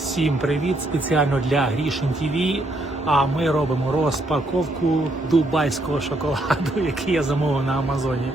Всім привіт! Спеціально для Грішин ТВ. А ми робимо розпаковку дубайського шоколаду, який я замовив на Амазоні.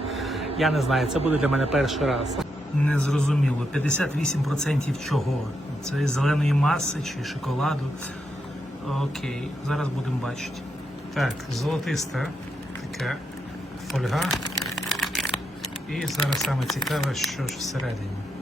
Я не знаю, це буде для мене перший раз. Незрозуміло, 58% чого? Це зеленої маси чи шоколаду. Окей, зараз будемо бачити. Так, золотиста така фольга. І зараз саме цікаве, що ж всередині.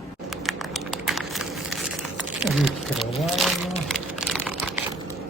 Відкриваємо.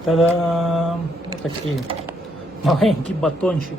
Та-дам! Отакий маленький батончик.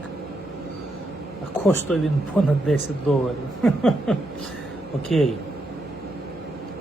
А коштує він понад 10 доларів. Окей.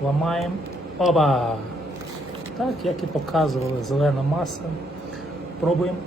Ламаємо. Оба! Так, як і показували, зелена маса. Пробуємо.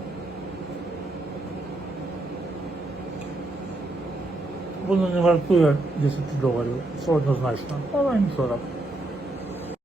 Воно не вартує 10 доларів. Це однозначно. Але так.